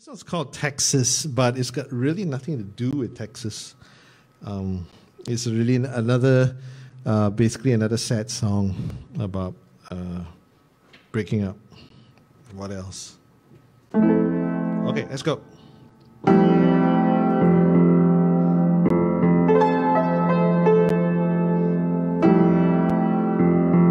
This one's called Texas, but it's got really nothing to do with Texas. Um, it's really another, uh, basically another sad song about uh, breaking up. What else? Okay, let's go.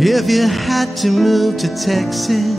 If you had to move to Texas,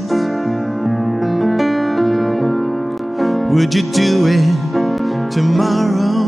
would you do it tomorrow?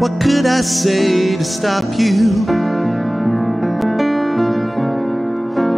What could I say to stop you?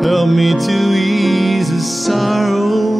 Help me to ease the sorrow.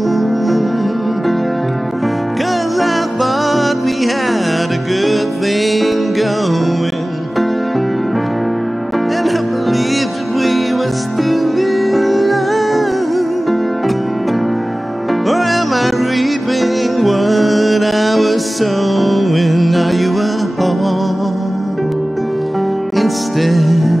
Instead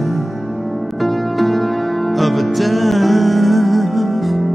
of a dove?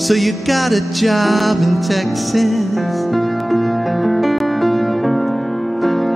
So you got a job in Texas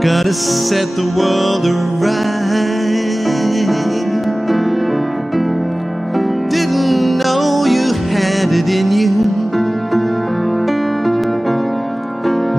Gotta set the world right.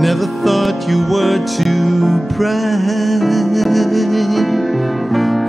Never thought you were too bright.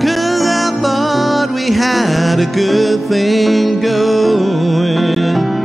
Cause I thought we had a good thing going.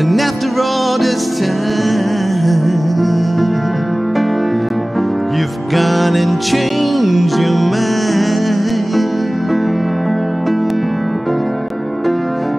And after all this time, you've gone and changed your mind.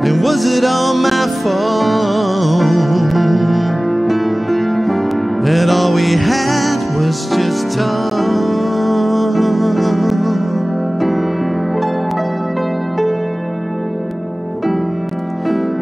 And was it all my fault that all we had was just talk?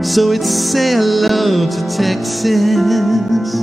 So it's say hello to Texas,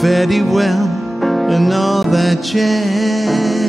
Fetty well, and all that jazz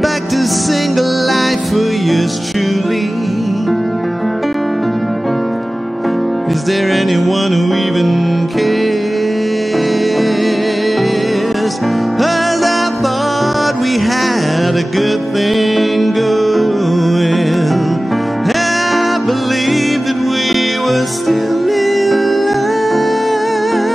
back to single life for yours truly. Is there anyone who even cares? Cause I thought we had a good thing going.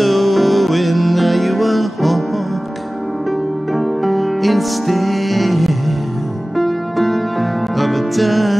Was hawk instead of a dime.